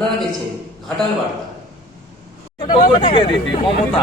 আপনারা দেখছেন ঘাটাল বার্তা। মমতা।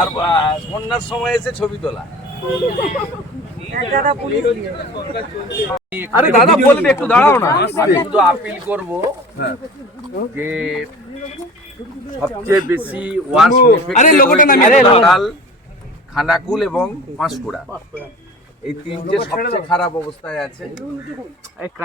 আর বন্যার সময় এসে ছবি তোলা। আরে দাদা বলবে একটু দাঁড়াও না। আমি শুধু আপিল করব যে সবচেয়ে বেশি ওয়ার্স আরে লোগোটা নামিয়ে দাও। খানাকুল এবং পাঁশকুড়া। এই তিনটে সবচেয়ে খারাপ অবস্থায় আছে।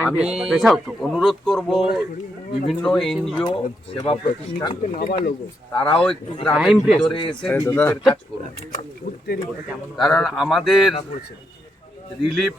আমি অনুরোধ করব বিভিন্ন এনজিও সেবা প্রতিষ্ঠান তারাও একটু গ্রামের ভিতরে এসে রিলিফের কাজ করুন। কারণ আমাদের রিলিফ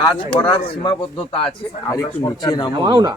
কাজ করার সীমাবদ্ধতা আছে। সরকার না।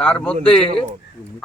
তার মধ্যে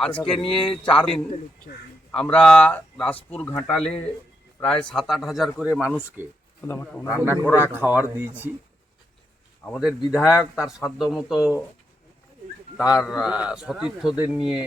আজকে নিয়ে চার দিন আমরা দাসপুর ঘাটালে প্রায় সাত আট হাজার করে মানুষকে রান্না করা খাওয়ার দিয়েছি। আমাদের বিধায়ক তার সাধ্য মতো তার সতীর্থদের নিয়ে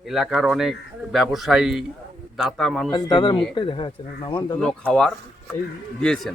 এলাকার অনেক ব্যবসায়ী দাতা মানুষ দাদার মুখটাই দেখা যাচ্ছে না। খাওয়ার দিয়েছেন।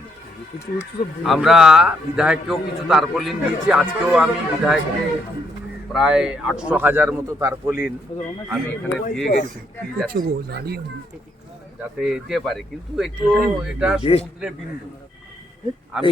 আমরা বিধায়ককেও কিছু তারপলিন দিয়েছি। আজকেও আমি বিধায়ককে প্রায় আটশো হাজার মতো তারপলিন আমি এখানে দিয়ে গেছি যাতে যেতে পারে কিন্তু একটু এটা সমুদ্রের বিন্দু। আমি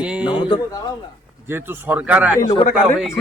যেহেতু সরকার এক সপ্তাহ হয়ে গেছে,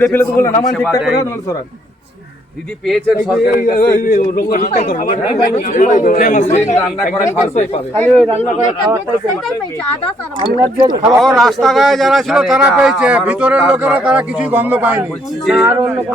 দিদি পেয়েছেন সরকারের রাস্তাঘাটে যারা ছিল তারা পেয়েছে ভিতরের লোকেরা তারা কিছুই গন্ধ পায়নি যে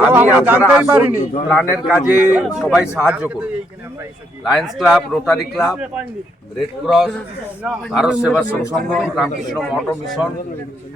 আমি জানতেই পারিনি। প্ল্যানের কাজে সবাই সাহায্য করুন Lions Club Rotary Club Red Cross Bharat Sevashram Sangha Ramakrishna Math Mission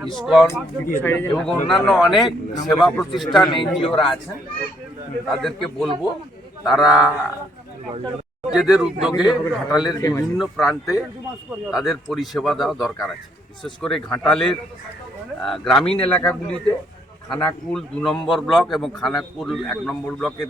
ISKCON এবং অন্যান্য অনেক সেবা প্রতিষ্ঠান এনজিওরা আছেন তাদেরকে বলব, তারা নিজেদের উদ্যোগে ঘাটালের বিভিন্ন প্রান্তে তাদের পরিষেবা দেওয়া দরকার আছে। বিশেষ করে ঘাটালের গ্রামীণ এলাকাগুলিতে খানাকুল দু নম্বর ব্লক এবং খানাকুল এক নম্বর ব্লকের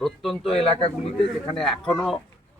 প্রত্যন্ত এলাকাগুলিতে যেখানে এখনও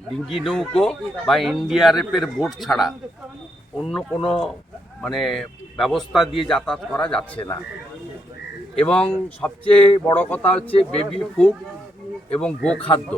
ডিঙ্গি নৌকো বা এনডিআরএফের বোট ছাড়া অন্য কোনো মানে ব্যবস্থা দিয়ে যাতায়াত করা যাচ্ছে না। এবং সবচেয়ে বড় কথা হচ্ছে বেবি ফুড এবং গোখাদ্য।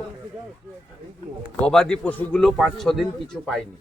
গবাদি পশুগুলো পাঁচ, ছ দিন কিছু পায়নি।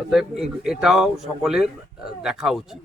অতএব এটাও সকলের দেখা উচিত।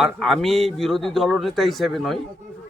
আর আমি বিরোধী দলনেতা হিসেবে নই,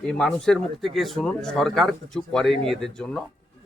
এই মানুষের মুখ থেকে শুনুন, সরকার কিছু করেনি এদের জন্য।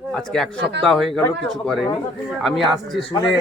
আজকে এক সপ্তাহ হয়ে গেল, কিছু করেনি। আমি আসছি শুনে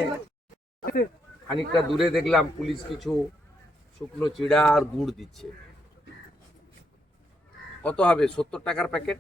খানিকটা দূরে দেখলাম, পুলিশ কিছু শুকনো চিড়া আর গুড় দিচ্ছে। কত হবে? সত্তর টাকার প্যাকেট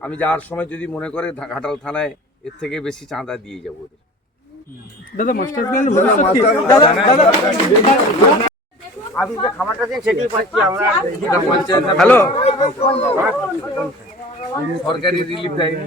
আমি যাওয়ার সময় যদি মনে করে ঘাটাল থানায় এর থেকে বেশি চাঁদা দিয়ে যাব ওদের। দাদা মাস্টার প্ল্যান ভবিষ্যৎ কি পাচ্ছি আমরা। হ্যালো? সরকারি রিলিফ দেয়নি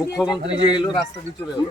মুখ্যমন্ত্রী যে এলো রাস্তা দিয়ে চলে এলো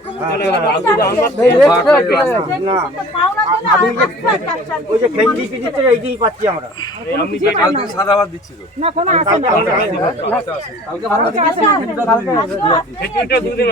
ওই যে খেঞ্জি কি দিচ্ছে এইটাই পাচ্ছি আমরা সাদা ভাত দিচ্ছি তো এই ঘরগুলোতে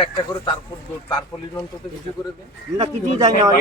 একটা করে তারপর কিছু দেন না কিছুই না।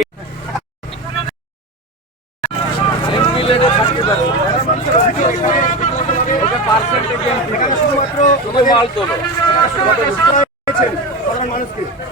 তোলো।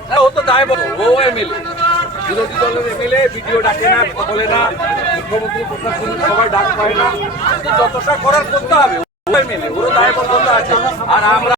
হ্যাঁ ও তো দায় বলো ও এমএলএ। বিরোধী দলের এমএলএ ভিডিও ডাকে না বলে না, মুখ্যমন্ত্রী প্রশাসন সবাই ডাক পায় না। যতটা করার করতে হবে এমএলএ ওরও দায়বদ্ধতা আছে। আর আমরা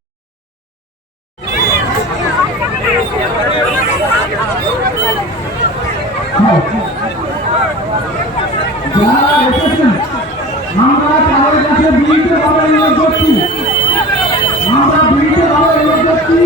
আমরা তাদের কাছে বিনীত ভাবে অনুরোধ করছি আমরা বিনীত ভাবে অনুরোধ করছি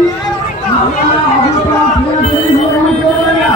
আপনারা অযথা ফেরাফেরি ঘোরাঘুরি করবেন না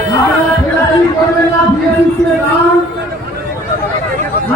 আপনারা ফেরাফেরি করবেন না ফিরে ফিরতে যান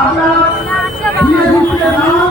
আপনারা ফিরে ফিরতে যান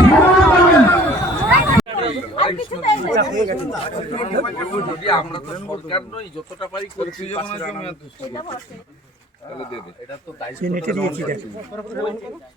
ক্ষমা করবেন যদি আমরা তো সরকার নই যতটা পারি করছি তো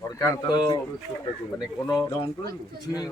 সরকার তো মানে কোনো কিছুই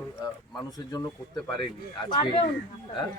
মানুষের জন্য করতে পারেনি আজকে। হ্যাঁ?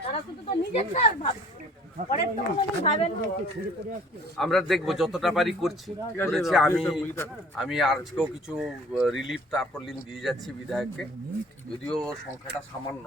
আমরা দেখব যতটা পারি করছি। করেছি আমি আমি আজকেও কিছু রিলিফ তারপর দিয়ে যাচ্ছি বিধায়ককে। যদিও সংখ্যাটা সামান্য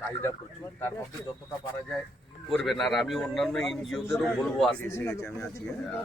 চাহিদা প্রচুর। তার মধ্যে যতটা পারা যায় করবেন। আর আমি অন্যান্য এনজিওদেরও বলব আসতে